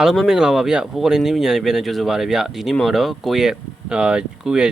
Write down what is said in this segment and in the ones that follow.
အားလုံးပဲမင်္ဂလာပါဗျဖိုးပေါ်နေနည်းပညာတွေပြန်နေကြိုဆိုပါရဗျဒီနေ့မှာတော့ကိုယ့်ရဲ့အာကိုယ့်ရဲ့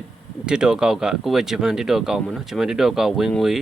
TikTok အကောက်ကကိုယ့်ရဲ့ဂျပန် TikTok အကောက်မှာနော်ဂျပန် TikTok အကောက်ဝင်ငွေ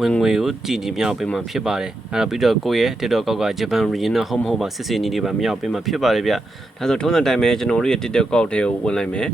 ဝင်ငွေကိုကြည်ကြည်မြောက်ပေးမှာဖြစ်ပါတယ်အဲ့တော့ပြီးတော့ကိုယ့်ရဲ့ TikTok အကောက်ကဂျပန် regional home home မှာစစ်စစ်နီးတွေပါမြောက်ပေးမှာဖြစ်ပါတယ်ဗျဒါဆိုထုံးစံတိုင်းပဲကျွန်တော်တို့ရဲ့ TikTok အကောက်ထဲကိုဝင်လိုက်မယ်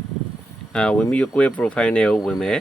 အာဝင်ပြီးကိုယ့်ရဲ့ profile ထဲကိုဝင်မယ်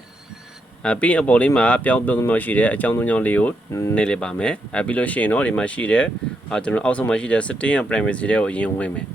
အပြီးအပေါ်လေးမှာအပြောင်းသုံးသုံးမျိုးရှိတဲ့အကြောင်းသုံးကြောင်းလေးကိုနေလိုက်ပါမယ်အပြီးလို့ရှိရင်တော့ဒီမှာရှိတဲ့အာကျွန်တော်အောက်ဆုံးမှာရှိတဲ့ setting and privacy တွေကိုအရင်ဝင်မယ်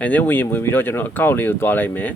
အဲဒါဝင်ရင်ဝင်ပြီးတော့ကျွန်တော်အကောက်လေးကိုတွားလိုက်မယ်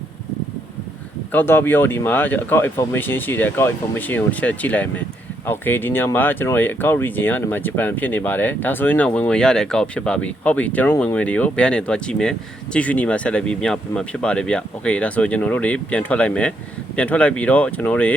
ကောက်တော့ပြီးတော့ဒီမှာအကောက် information ရှိတယ်အကောက် information ကိုတစ်ချက်ကြည့်လိုက်မယ် Okay ဒီညမှာကျွန်တော်ရဲ့အကောက် region ကဒီမှာဂျပန်ဖြစ်နေပါတယ်ဒါဆိုရင်တော့ဝင်ဝင်ရတဲ့အကောက်ဖြစ်ပါပြီဟုတ်ပြီကျွန်တော်ဝင်ဝင်တွေကိုဘယ်ကနေသွားကြည့်မယ်ကြည့်ရှုနေမှာဆက်လက်ပြီးမြောက်ပြမှာဖြစ်ပါတယ်ဗျ Okay ဒါဆိုကျွန်တော်တို့တွေပြန်ထွက်လိုက်မယ်ပြန်ထွက်လိုက်ပြီးတော့ကျွန်တော်တို့တွေ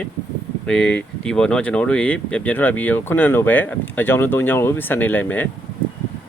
ဒီပေါ်တော့ကျွန်တော်တို့ရေပြန်ထွက်လာပြီးခုနကလိုပဲအကြောင်းလို့၃ကြောင်းလို့ဆက်နေလိုက်မယ်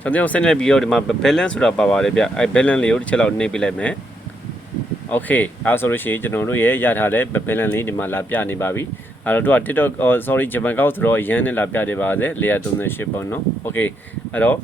ကျွန်တော်ဆက်နေပြီးတော့ဒီမှာ balance ဆိုတာပါပါတယ်ဗျအဲ balance လေးကိုတစ်ချက်လောက်နှိပ်ပြလိုက်မယ် okay အဲဆိုလို့ရှိရင်ကျွန်တော်တို့ရေရထားတဲ့ balance လေးဒီမှာလာပြနေပါပြီအဲ့တော့သူက TikTok sorry ဂျပန်ကောက်ဆိုတော့ရမ်းနဲ့လာပြနေပါတယ် layer 38ပေါ့နော် okay အဲ့တော့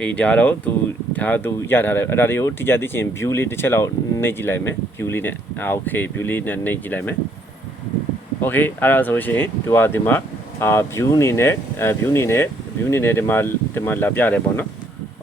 အေးဒါတော့သူဒါသူရထားတယ်အဲ့ဒါတွေကိုတိကျသိချင် view လေးတစ်ချက်လောက်နှိပ်ကြည့်လိုက်မယ် view လေးနဲ့အာ okay view လေးနဲ့နှိပ်ကြည့်လိုက်မယ် โอเคအဲ့ဒါဆိုလို့ရှိရင်ဒီဟာဒီမှာအာ view အနေနဲ့အဲ view အနေနဲ့ view အနေနဲ့ဒီမှာဒီမှာလာပြတယ်ပေါ့နော်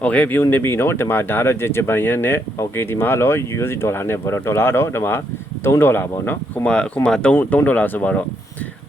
โอเค view နေပြီเนาะဒီမှာဒါတော့ဂျပန်ယန်နဲ့โอเคဒီမှာတော့ USD ဒေါ်လာနဲ့ပေါ့တော့ဒေါ်လာတော့ဒီမှာ3ဒေါ်လာပေါ့เนาะခုမှခုမှ3 3ဒေါ်လာဆိုပါတော့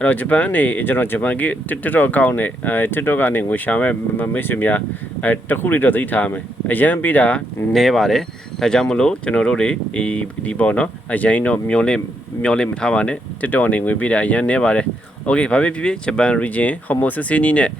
အဲ့တော့ဂျပန်နေကျွန်တော်ဂျပန်က TikTok account နဲ့အဲ TikTok ကနေငွေရှာမဲ့မိတ်ဆွေများအဲတခုလေးတော့သိထားမယ်အရန်ပေးတာနဲပါတယ်ဒါကြောင့်မလို့ကျွန်တော်တို့တွေဒီဒီပေါ့နော်အရန်တော့မျောလင့်မျောလင့်မထားပါနဲ့ TikTok နေငွေပေးတာအရန်နဲပါတယ် Okay ဘာပဲဖြစ်ဖြစ်ဂျပန် region homocysteine နီးနဲ့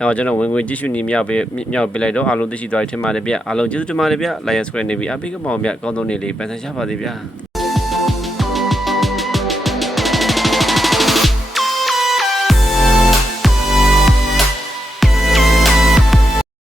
တော့ကျွန်တော်ဝင်ဝင်ကြည့်ရှုနေမြောက်ပေးမြောက်ပေးလိုက်တော့အားလုံးသိရှိသွားတယ်ထင်ပါတယ်ဗျအားလုံးကျေးဇူးတင်ပါတယ်ဗျ Lions Square နေပြီအပိကမောင်ဗျကောင်းသောနေ့လေးပန်ဆန်ရပါသေးဗျာ